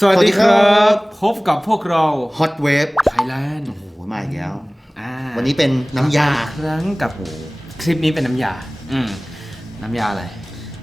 สวัสดีครัสวัสดีครับบพบกับพวกเราฮอตเวฟไทยแลนด์โอ้โหมาอีกแล้วอ่าวันนี้เป็นน้ำยาครั้งกับโอ้คลิปนี้เป็นน้ำยา อืมน้ำยาอะไร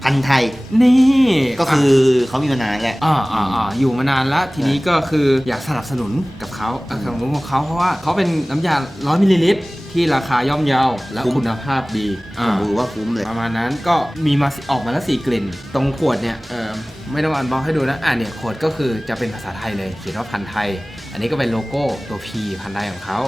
พันธุ์ไทย นี่ ก็คือเขามีมานานแหละอ่าอ่าอ่าอยู่มานานแล้วทีนี้ก็คืออยากสนับสนุนกับเขาเอ่อสนับสนุนของเขาเพราะว่าเขาเป็นน้ำยา100มิลลิลิตร ที่ราคาย่อมเยาและคุ้ม คุณภาพดีอ่าผมรู้ว่าคุ้มเลย ประมาณนั้นก็มีมาสิออกมาแล้วสี่กลิ่น ตรงขวดเนี่ยเออไม่ต้องอันบอกให้ดูนะอ่าเนี่ยขวดก็คือจะเป็นภาษาไทยเลย เขียนว่าพันธุ์ไทย อันนี้ก็เป็นโลโก้ตัว P พันธุ์ไทยของเขา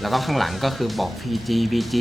แล้วก็ข้างหลังก็คือบอก PG BG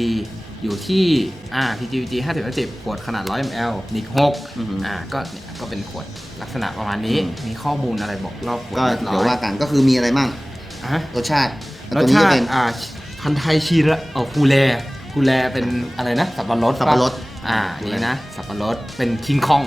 อยู่ที่อ่า PG BG 50 50ขวดขนาด 100 ml นิกอือหือ6อ่ อ่าก็เนี่ยก็เป็นขวดลักษณะประมาณนี้อืมมีข้อมูลอะไรบอกรอบขวดก็รีบร้อเดี๋ยวว่ากันก็คือมีอะไรมั่งอะ รสชาติแล้วรตัสวนี้ชาจะติเป็น อ่า พันธุ์ไทยชีระเออคูแลคูแลเป็นอะไรนะ สับปะรดสับปะรด อ่าอันนี้นะ สับปะรดเป็นคิงคอง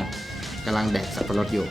กำลังแดกสับปะรดอยู่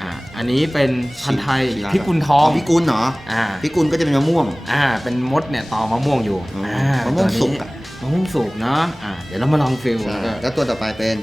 อ่า อันนี้เป็นพันธุ์ไทยชีระ พิกุลทองพิกุลเหรออ่าพิกุลก็จะเป็นมะม่วง อ่า เป็นมดเนี่ยตอมะม่วงอยู่อืมอ่ามะม่วงตันี้สุกอะ มะม่วงสุกเนาะ อ่า เดี๋ยวเรามาลองฟิลใช่แล้วก็แล้วตัวต่อไปเป็น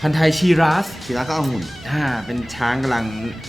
พันธุ์ไทยชีรัส ชิระก็เอาหุ่นอ่า เป็นช้างกำลัง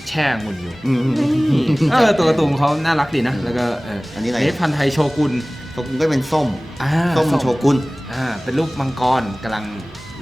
แช่องุ่นอยู่ อืมนี่เออ ตัวตุ่มเขาน่ารักดีนะ แล้วก็เอออัอันนี้อะไร พันธุ์ไทยโชกุน โชกุนก็เป็นส้มอ่าส้มโชกุนอ่าเป็นรูปมังกรกำลัง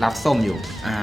รับส้มอยู่อ่า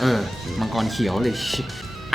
เออมังกรเขียวเลยชิ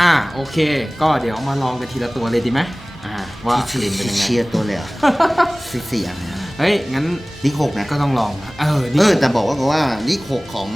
อ่าโอเค ก็เดี๋ยวมาลองกันทีละตัวเลยดีไหมอ่าว่ากลิ่นเป็นยังไงเชียร์ตัวเลยเหรอะสิสี่อันนะเฮ้ยงั้นนิกหกนะก็ต้องลองเออนี่เออแต่บอกว่าว่านิกหกของ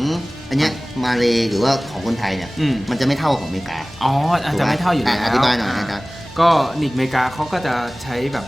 อันเนี้ยมาเลหรือว่าของคนไทยเนี่ยอืมมันจะไม่เท่าของอเมริกาอ๋ออาจจะไม่เท่าอยู่แล้วะอธิบายหน่อยอาจารย์ก็นิกเมกาเขาก็จะใช้แบบ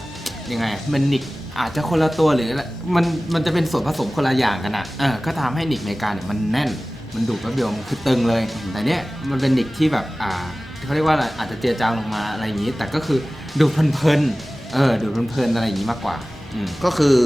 ยังไงมันนิก อาจจะคนละตัวหรืออะไรมันมันจะเป็นส่วนผสมคนละอย่างกันอะเออก็ทำให้นิกเมกาเนี่ยมันแน่นมันดูดแป๊บเดียวมันคือตึงเลย แต่เนี้ยมันเป็นนิกที่แบบอ่าเขาเรียกว่าอะไรอาจจะเจือจางลงมาอะไรอย่างนี้ แต่ก็คือดูดเพลินๆเออดูดเพลินๆอะไรอย่างนี้มากกว่าอืมก็คือ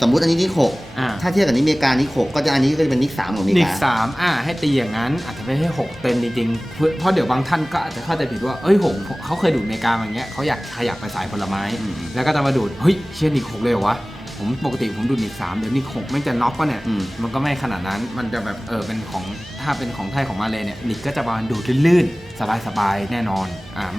สมมุติอันนี้นิกหกอ่า ถ้าเทียบกับนิกอเมริกานิกหกก็จะอันนี้ก็จะเป็นนิกสามของอเมรินิกกา สามอ่าให้ตีอย่างนั้น อาจจะไม่ให้หกเต็มจริงๆเพราะเพราะเดี๋ยวบางท่านก็อาจจะเข้าใจผิดว่าเอ้ยหกเขาเคยดูดอเมริกามาอย่างเงี้ยเขาอยากขยับไปสายผลไม้ อืม แล้วก็จะมาดูดเฮ้ยเชี่ยนิกหกเลยเหรอวะ ผมปกติผมดูดนิกสามเดี๋ยวนิกหกไม่งจะน็อกปะเนี่ย อืม มันก็ไม่ขนาดนั้นมันจะแบบเออเป็นของถ้าเป็นของไทยของมาเลยเนี่ยนิกก็จะประมาณดูดลื่นๆสบายๆแน่นอนอ่าไ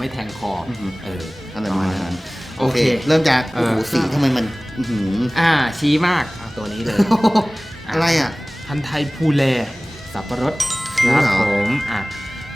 ม่แทงคอออหือเออ อะไรประมาณนั้นโอเค เริ่มจากเอโอ้อโหสีทำไมมัน อื้อหืออ่าชี้มากเอาตัวนี้เลยอะไรอะ พันธุ์ไทยภูแลสับปะรดครู้รับเหรอ ผมอะ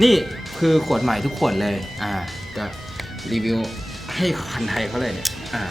นี่คือขวดใหม่ทุกขวดเลยอ่าก็รีวิวให้พันธุ์ไทยเขาเลยเนี่ยอ่า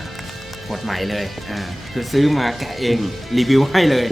ขวดใหม่เลยอ่าคือซื้อมาแกะเองรีวิวให้เลย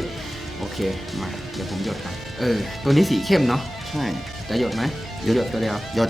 โอเคมาเดี๋ยวผมหยดกันเออตัวนี้สีเข้มเนาะใช่จะหยดไหมหรือหยดตัวเดียวหยด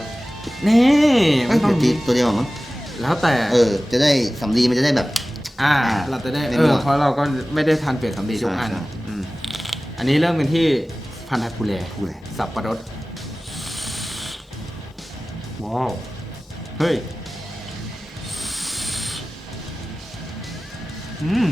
นี่เอ้มัยนต้องเดี๋ยวตีตัวเดียวมั้งแล้วแต่ เออ จะได้สำลีมันจะได้แบบ อ่าอ่าเราจะได้ไม่เอมั่อวเพราะเราก็ไม่ได้ทันเปลี่ยนสำลีทุกอันใช่ใช่ อืมอันนี้เริ่มกันที่พันธุ์ไทยภูแลพูดเลยสับปะรดว้าว เฮ้ย อืม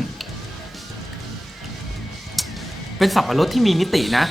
เป็นสับปะรดที่มีมิตินะ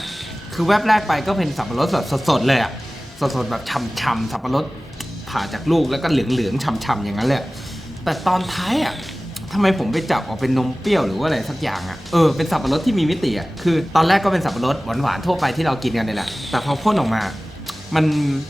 คือแวบแรกไปก็เป็นสับปะรดแบบสดๆเลยอะสดๆแบบฉ่ำๆสับปะรดผ่าจากลูกแล้วก็เหลืองๆฉ่ำๆอย่างนั้นเลยอะแต่ตอนท้ายอะทำไมผมไปจับออกเป็นนมเปรี้ยวหรือว่าอะไรสักอย่างอะเออ เป็นสับปะรดที่มีมิติอะคือตอนแรกก็เป็นสับปะรดหวานๆทั่วไปที่เรากินกันนี่แหละ แต่พอพ่นออกมา มัน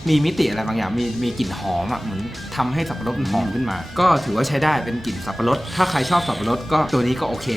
มีมิติอะไรบางอย่าง มีมีกลิ่นหอมอะเหมือนทำให้สับปะรดมันหอมขึ้นมา ก็ถือว่าใช้ได้เป็นกลิ่นสับปะรด ถ้าใครชอบสับปะรดก็ตัวนี้ก็โอเค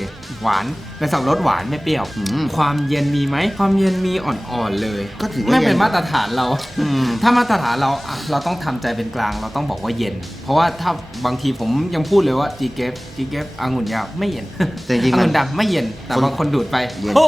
หวานเป็นสับปะรดหวานไม่เปรี้ยว อืม ความเย็นมีไหม ความเย็นมีอ่อนๆเลย ก็ถือว่าไม่เป็นเย็นมาตรฐานเรา อืม ถ้ามาตรฐานเราอะเราต้องทำใจเป็นกลางเราต้องบอกว่าเย็น เพราะว่าถ้าบางทีผมยังพูดเลยว่าจีเกฟจีเกฟองุ่นยาวไม่เย็นแต่จริงๆอมันงุ่นดำไม่เย็นแต่คนบางคนดูดไปเย็น โอ้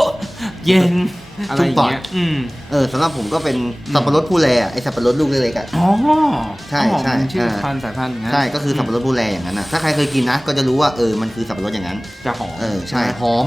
เย็น อะไรอย่างเงี้ยทุกปอดอืมเออสำหรับผมก็เป็นสับปะรดผู้แลอะไอสับปะรดลูกเล็กๆอะอ๋อใช่ใช่มันชื่ออ่าพันธุ์สายพันธุ์อย่างนั้นใช่ก็คือสับปะรดผู้แลอย่างนั้นนะถ้าใครเคยกินนะก็จะรู้ว่าเออมันคือสับปะรดอย่างนั้น จะหอมเออใช่ไหมหอม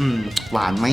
อืมหวานไหม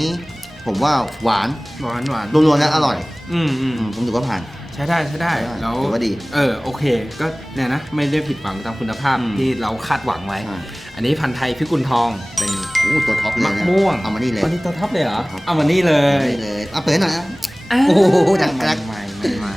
ผมว่าหวานหวานหวานรวมๆแล้วอร่อย อืมอืมอืมผมถือว่าผ่าน ใช้ได้ใช้ได้ใช้ได้แล้วถือว่าดีเออโอเค ก็เนี่ยนะไม่ได้ผิดหวังตามคุณภาพอืมที่เราคาดหวังไว้ ใช่ อันนี้พันธุ์ไทยพิกุลทองเป็นโอ้ตัวท็อปเลยมะนะม่วงเอามานี่เลยวันนี้ตัวท็อปเลยเหรอครับ เอามานี่เลเอายมานี่เลยเอาเปิดหน่อยนะอ้าวโอ้โหดังกรักไม่ไม่ไม่ไม่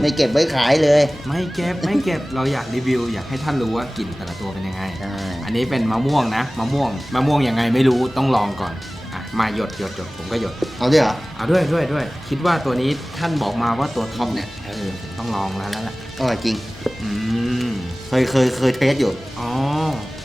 ไม่เก็บไว้ขายเลยไม่เก็บไม่เก็บเราอยากรีวิว อยากให้ท่านรู้ว่ากลิ่นแต่ละตัวเป็นยังไง ใช่อันนี้เป็นมะม่วงนะมะม่วงมะม่วงยังไงไม่รู้ต้องลองก่อนอะ มาหยดหยดหยดผมก็หยด เอาด้วยเหรอ เอาด้วยด้วยด้วย คิดว่าตัวนี้ท่านบอกมาว่าตัวท็อปเนี่ยเออผมต้องลองแล้วแล้วแหละอร่อยจริง อืมเคยเคยเคยเทสอยู่ อ๋อ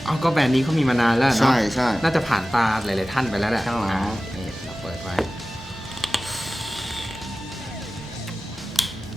เอาก็แบรนด์นี้เขามีมานานแล้วเนาะใช่ใช่ น่าจะผ่านตาหลายๆท่านไปแล้วแหละใช่ อ่านี่เราเปิดไว้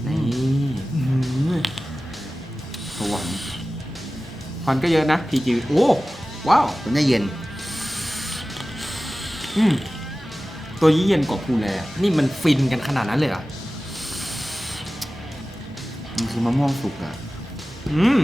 นี่อื้อหือสวรรค์ควันก็เยอะนะ PG โอ้ว้าว มันได้เย็น อืมตัวนี้เย็นกว่าพูแลนี่มันฟินกันขนาดนั้นเลยเหรอะมันคือมะม่วงสุกอะอืม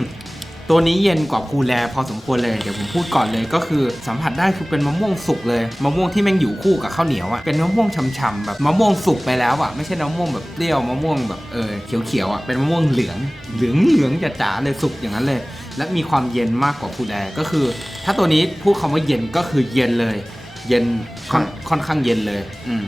ตัวนี้เย็นกว่าพูแลพอสมควรเลย เดี๋ยวผมพูดก่อนเลยก็คือสัมผัสได้คือเป็นมะม่วงสุกเลย มะม่วงที่แม่งอยู่คู่กับข้าวเหนียวอะ่ะ เป็นมะม่วงช่ำๆแบบมะม่วงสุกไปแล้วอะ่ะ ไม่ใช่มะม่วงแบบเปรี้ยวมะม่วงแบบเออเขียวๆอะ่ะ เป็นมะม่วงเหลืองเหลืองเหลืองจ๋าๆเลยสุกอย่างนั้นเลย และมีความเย็นมากกว่าพูแลก็คือ ถ้าตัวนี้พูดคำว่าเย็นก็คือเย็นเลย เย็นค่อนค่อนข้างเย็นเลย อืม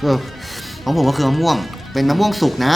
เออของผมก็คือมะม่วง เป็นมะม่วงสุกนะ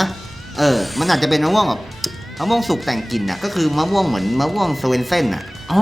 เออ มันอาจจะเป็นมะม่วงแบบมะม่วงสุกแต่งกลิ่นอะก็คือมะม่วงเหมือนมะม่วงสเวนเซ่นอะอ๋อ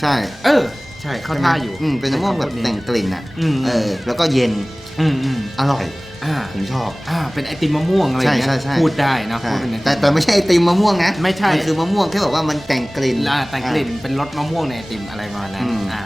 ใช่เออ ใช่เข้าท่าอยู่อืมเป็นมะม่วงแบบแต่งกลิ่นอะอืมเออ แล้วก็เย็น อืมอืมอร่อย อ่า ผมชอบ อ่าเป็นไอติมมะม่วงอะไรอย่างเงี้ยใช่ใช่ใช่ พูดได้นะใช่พูดเป็นไอติม แต่แต่ไม่ใช่ไอติมมะม่วงนะไม่ใช่ นคือมะม่วงแค่บอกว่ามันแต่งกลิ่น อ่าแต่กลิ่นเป็นรสมะม่วงในไอติมอะไรประมาณนั้นอืมอ่า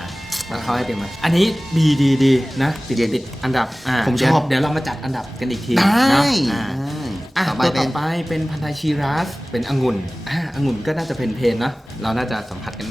แล้วเขาไอติมมาอันนี้ดีดีดีนะติดเย็นติดอันดับอ่าผมเดี๋ยวชอบเดี๋ยวเรามาจัดอันดับกันอีกทีได้นะอ่าได้อะต่อไปตัวเป็ต่อนไปเป็นพันธายชีรัส เป็นองุ่นอ่าองุ่นก็น่าจะเพนเพนๆนะ เราน่าจะสัมผัสกัน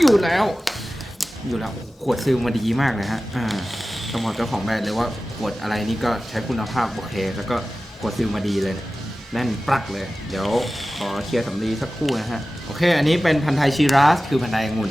อยู่แล้ว อยู่แล้วขวดซิลมาดีมากเลยฮะอ่า ต้องบอกเจ้าของแบรนด์เลยว่าขวดอะไรนี่ก็ใช้คุณภาพโอเค แล้วก็ขวดซิลมาดีเลยแน่นปรักเลย เดี๋ยวขอเคลียร์สำลีสักครู่นะฮะ โอเค อันนี้เป็นพันธุ์ไทยชีรัสคือพันธุ์ไทยองุ่น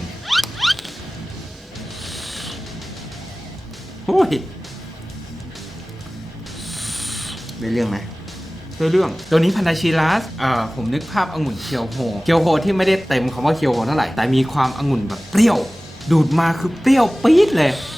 โอ้ยได้เรื่องไหมเรื่อง ตัวนี้พันธุ์ไทยชีรัสอ่าผมนึกภาพองุ่นเคียวโฮ เคียวโฮที่ไม่ได้เต็มคำว่าเคียวโฮเท่าไหร่ แต่มีความองุ่นแบบเปรี้ยว ดูดมาคือเปรี้ยวปี๊ดเลยเป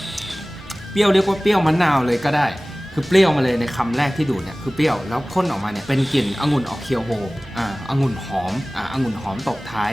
รี้ยวเรียกว่าเปรี้ยวมะนาวเลยก็ได้ คือเปรี้ยวมาเลยในคำแรกที่ดูดเนี่ยคือเปรี้ยวแล้วพ่นออกมาเนี่ยเป็นกลิ่นองุ่นออกเคียวโฮอ่าองุ่นหอมอ่าองุ่นหอมตบท้าย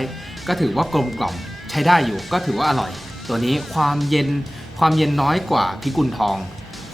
ก็ถือว่ากลมกล่อมใช้ได้อยู่ ก็ถือว่าอร่อย ตัวนี้ความเย็นความเย็นน้อยกว่าพิกุลทอง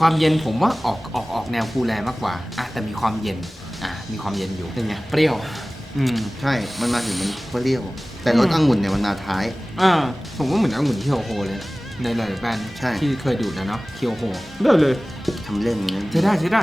ความเย็นผมว่าออกออกออกแนวคูแลมากกว่าอะแต่มีความเย็นอะมีความเย็นอยู่เป็นไงเปรี้ยว อืม ใช่ มันมาถึงมันเปรี้ยว แต่รสอืม องุ่นเนี่ยมันมาท้าย อ่าผมว่าเหมือนองุ่นเคียวโฮเลย ในหลายๆแบรนด์ใช่ ที่เคยดูดนะเนาะเคียวโฮได้เลยทำเล่นอย่างนั้นใช้ได้ใช้ได้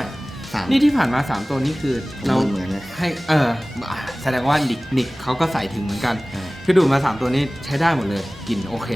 สาม นี่ที่ผ่านมา 3 ตัวนี้คือเราเราเหมือนเลยให้เอออะแสดงว่านิกนิกเขาก็ใส่ถึงเหมือนกันใช่คือดูดมา 3 ตัวนี้ใช้ได้หมดเลยกลิ่นโอเค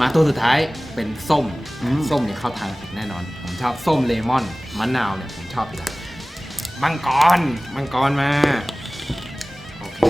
มาตัวสุดท้ายเป็นส้ม อืม ส้มเนี่ยเข้าทางผมแน่นอน ผมชอบส้มเลมอนมะนาวเนี่ยผมชอบอยู่แล้วมังกรมังกรมาโอเค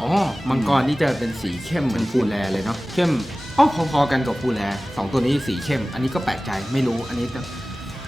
อ๋อมังกรนี่จะเป็นสีเข้มเหมือนฟูแลเลยเนาะเข้ม อ๋อพอๆกันกับฟูแลสองตัวนี้สีเข้ม อันนี้ก็แปลกใจไม่รู้อันนี้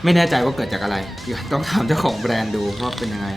ไม่แน่ใจว่าเกิดจากอะไรยต้องถามเจ้าของแบรนด์ดูว่าเป็นยังไง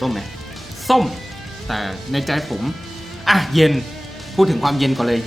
ส้มไหมส้ม แต่ในใจผม อะ เย็น พูดถึงความเย็นก่อนเลย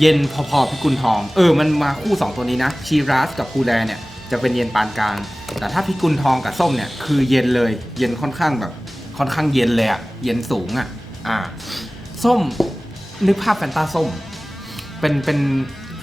เย็นพอๆพิกุลทอง เออ มันมาคู่ 2 ตัวนี้นะ ชีรัสกับคูแลเนี่ย จะเป็นเย็นปานกลาง แต่ถ้าพิกุลทองกับส้มเนี่ยคือเย็นเลย เย็นค่อนข้างแบบค่อนข้างเย็นเลยอะเย็นสูงอะอ่า ส้มนึกภาพแฟนตาส้ม เป็นเป็น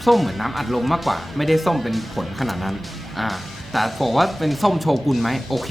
ส้มเหมือนน้ำอัดลมมากกว่า ไม่ได้ส้มเป็นผลขนาดนั้น อ่า แต่บอกว่าเป็นส้มโชกุนไหมโอเค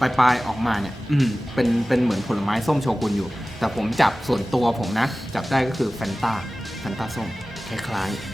ปลายปลายๆออกมาเนี่ย อืมเป็นเป็นเหมือนผลไม้ส้มโชกุนอยู่ แต่ผมจับส่วนตัวผมนะ จับได้ก็คือแฟนตาแฟนตาส้มคล้ายๆ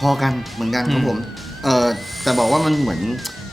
พอกันเหมือนกันอืมของผม เออแต่บอกว่ามันเหมือน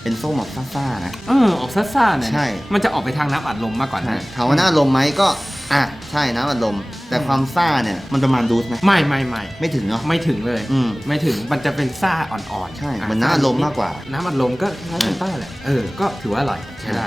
เป็นส้มแบบซ่าๆนะ เออออกซ่าๆเนี่ยใช่ มันจะออกไปทางน้ำอัดลมมากกว่าใช่นะถามว่าหน้าลมไหมก็ อะใช่นะมันลม แต่ความซ่าเนี่ยมันประมาณดูสไหมไม่ไม่ไม่ไม่ถึงเนาะ ไม่ถึงเลย อืม ไม่ถึงมันจะเป็นซ่าอ่อนๆใช่ะเหมือนน้ำอัดลมมากกว่า น้ำอัดลมก็คล้ายแฟนต้าแหละเออก็ถือว่าอร่อยใช้ได้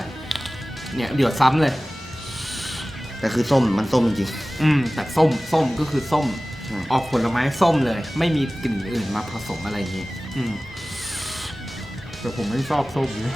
เนี่ยเดี๋ยวซ้ำเลย แต่คือส้มมันส้มจริง อืมแต่ส้มส้มก็คือส้มๆใช่ ออกผลไม้ส้มเลย ไม่มีกลิ่นอื่นมาผสมอะไรอย่างงี้อืมแต่ผมไม่ชอบส้มเลย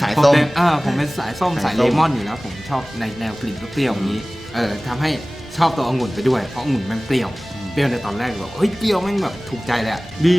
สายผมส้มเป็นอ่าผมเป็นสายส้มสายสายส้เลมมอนอยู่แล้ว ผมชอบในแนวกลิ่นเปรี้ยวๆอย่างนี้ เออทำให้ชอบตัวองุ่นไปด้วย เพราะองุ่นมันเปรี้ยว เปรี้ยวในตอนแรกแบบเฮ้ยเปรี้ยวแม่งแบบถูกใจเลยอะ ดี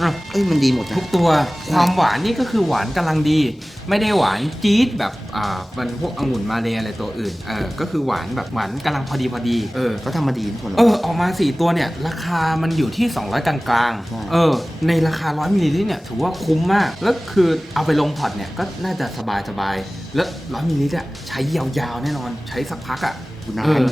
อะเอ้ยมันดีหมดนะ ทุกตัวใช่ ความหวานนี่ก็คือหวานกำลังดี ไม่ได้หวานจี๊ดแบบอ่ามันพวกองุ่นมาเลยอะไรตัวอื่นเออก็คือหวานแบบหวานกำลังพอดีพอดีเออ เขาทำมาดีทุกคนเออออกมา 4 ตัวเนี่ย ราคามันอยู่ที่ 200 กลางใช่ ๆ เออ ในราคา 100มิลลิลิตรเนี่ย ถือว่าคุ้มมาก แล้วคือเอาไปลงพอร์ตเนี่ย ก็น่าจะสบายสบายๆแล้ว 100มิลลิลิตรอะใช้ยาวๆ แน่นอน ใช้สักพักอะ คุณนาเออ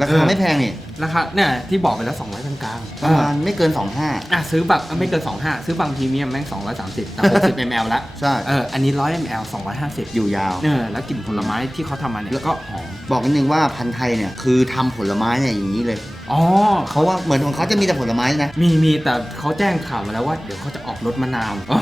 ราคาไม่แพงนี่ ราคาเนี่ยที่บอกไปแล้ว200กลางๆประมาณไม่เกิน 25อะซื้อแบบไม่เกิน 25 ซื้อบางพรีเมียมแม่ง 230แต่60 ml ละใช่เอออันนี้ 100 ml 250 อยู่ยาวเออแล้วกลิ่นผลไม้ที่เขาทำมาเนี่ยก็หอมบอกนิดนึงว่าพันธุ์ไทยเนี่ยคือทำผลไม้เนี่ยอย่างนี้เลยอ๋อเขาว่าเหมือนของเขาจะมีแต่ผลไม้นะ มีมีแต่เขาแจ้งข่าวมาแล้วว่าเดี๋ยวเขาจะออกรถมะนาวอ๋อ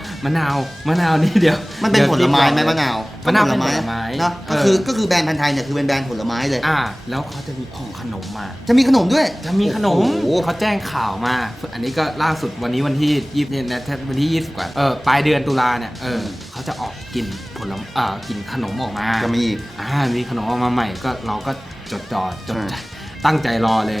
มะนาวมะนาวนี่เดี๋ยว มันเป็นดี๋ยวผลไม้ไหมรีบบอกมะนาวมะนาวเป็นผลไม้เนาะเอก็อคือก็คือแบรนด์พันธุ์ไทยเนี่ยคือเป็นแบรนด์ผลไม้เลยอ่าแล้วเขาจะมีออกขนมมาจะมีขนมด้วย จะมีขนมโอ้โห เขาแจ้งข่าวมา อันนี้ก็ล่าสุดวันนี้วันที่ยี่สิบเนี่ยนะวันที่ยี่สิบกว่าเออปลายเดือนตุลาเนี่ยเออเขาจะออกกลิ่นผลไม้อ่ากลิ่นขนมออกมาจะมีอีก อ่ามีขนมออกมาใหม่ก็เราก็จดจ่อจดใจอ่า ตั้งใจรอเลย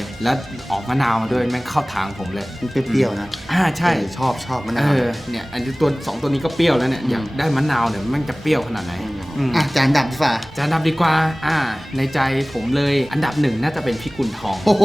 แล้วออกมะนาวมาด้วยแม่งเข้าทางผมเลยมันเปรี้ยวๆนะอ่าใช่เออชอบชอบมะนาเอวอเนี่ยอันนี้ตัวสองตัวนี้ก็เปรี้ยวแล้วเนี่ยอืมอยากได้มะนาวเนี่ยมันจะเปรี้ยวขนาดไหนอืมอะจานดำดีฟ้าจะอันดับดีกว่า อ่า ในใจผมเลยอันดับหนึ่งน่าจะเป็นพิกุลทองโอ้โห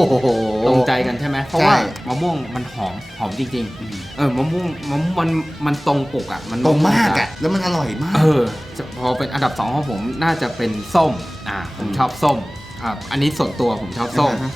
ตรงใจกันใช่ไหมเพราะใช่ว่ามะม่วงมันหอมหอมจริงๆเออมะม่วงมะม่วงมันมันตรงปกอะมันตรงมากอะแล้วมันอร่อยมาก เออจะพอเป็นอันดับสองของผมน่าจะเป็นส้มอ่าผมอืมชอบส้ม อ่าอันนี้ส่วนตัวผมชอบส้ม อ่าฮะ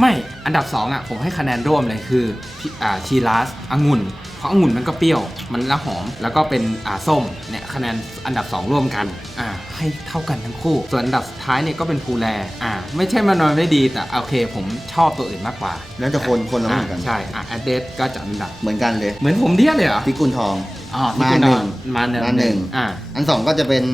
ไม่อันดับสองอะ ผมให้คะแนนร่วมเลยคือพี่อ่าชีรัสองุ่น เพราะองุ่นมันก็เปรี้ยว มันละหอม แล้วก็เป็นอ่าส้มเนี่ยคะแนนอันดับ 2 ร่วมกันอ่าให้เท่ากันทั้งคู่ ส่วนอันดับสุดท้ายเนี่ยก็เป็นภูแลอ่าไม่ใช่มันนอนไม่ดีแต่โอเค ผมชอบตัวอื่นมากกว่าแล้วแต่คนคนละไม่เหมือนกัน อ่าใช่อะแอดเดสก็จัดอันดับ เหมือนกันเลยเหมือนผมเดียเลยเหรอพิกุลทอง อ๋อมาที่คุณหนึ่นองนมาหนึ่งมาหนึ่ง อ่าอันสองก็จะเป็น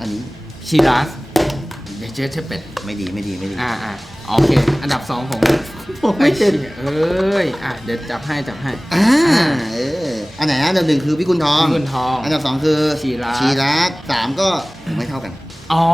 อันนี้ชีรัส เดเจสเชเป็ดไม่ดีไม่ดีไม่ดี อ่าอ่าโอเค อันดับสองผมผมไม่เป็นเอ้ยอะเดี๋ยวจับให้จับให้อ่าเอออันไหนนะอันดับหนึ่งคือพิกุลทองพิกุลทอง อันดับสองคือชีรัสชีรัสสามก็ไม่เท่ากัน อ๋อ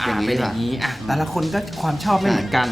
ออ่าย่างนี้เป็นอย่างนี้อะแต่ละคนก็ความชอบไม่ใช่เหมือนกัน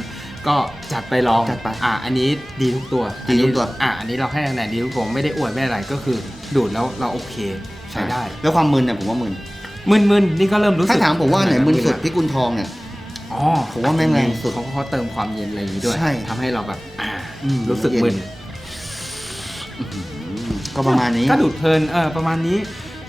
ก็จัดไปลองจัดไปอะอันนี้ดีทุกตัวดีทุกตัว อันนี้อะอันนี้เราให้คะแนนดีทุกตัวไม่ได้อวยไม่อะไรก็คือดูดแล้วเราโอเค ใช้ได้ แล้วความมึนเนี่ยผมว่ามึน มึนๆนี่ก็เริ่มรู้สึกถ้าถามผมว่าอันไหนมึนสุดพิกุลทองเนี่ย อ๋อผมว่าแม่งแรงสุดเขาเขาเติมความเย็นอะไรอย่างนี้ด้วยใช่ ทำให้เราแบบอ่าอืมรู้สึกเย็นมึนอืมก็ประมาณนี้ ก็ดูดเพลินเออประมาณนี้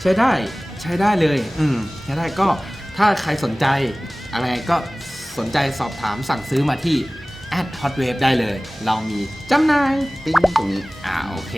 ใช้ได้ใช้ได้เลย อืมใช้ได้ก็ถ้าใครสนใจอะไรก็สนใจสอบถามสั่งซื้อมาที่ at hotwave ได้เลย เรามีจำหน่ายปิ้งตรงนี้ อ่าโอเค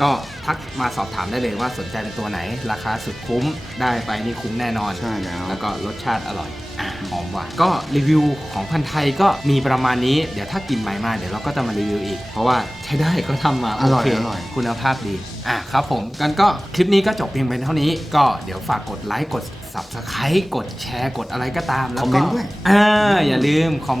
ก็ทักมาสอบถามได้เลยว่าสนใจในตัวไหน ราคาสุดคุ้มได้ไปนี่คุ้มแน่นอน ใช่แล้ว แล้วก็รสชาติอร่อยอะหอมหวานก็รีวิวของพันธุ์ไทยก็มีประมาณนี้เดี๋ยวถ้ากินใหม่มาเดี๋ยวเราก็จะมารีวิวอีก เพราะว่าใช้ได้ก็ทำมาอร่อยโเคอร่อย คุณภาพดี อะครับผมกันก็คลิปนี้ก็จบเพียงเป็นเท่านี้ ก็เดี๋ยวฝากกดไลค์กด subscribe กดแชร์กดอะไรก็ตามแล้วคอมเมก็นต์ด้วยอ่าอย่าลืมคอม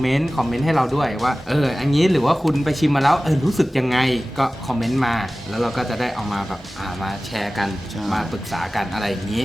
เมนต์คอมเมนต์ให้เราด้วยว่าเอออันนี้หรือว่าคุณไปชิมมาแล้วเออรู้สึกยังไงก็คอมเมนต์มา แล้วเราก็จะได้เอามาแบบอ่ามาแชร์กันใช่ มาปรึกษากันอะไรอย่างนี้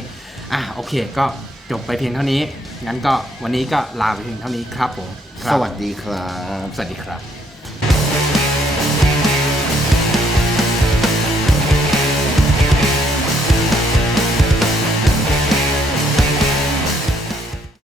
อะโอเคก็จบไปเพียงเท่านี้งั้นก็วันนี้ก็ลาไปเพียงเท่านี้ครับผมครับสวัสดีครับ สวัสดีครับ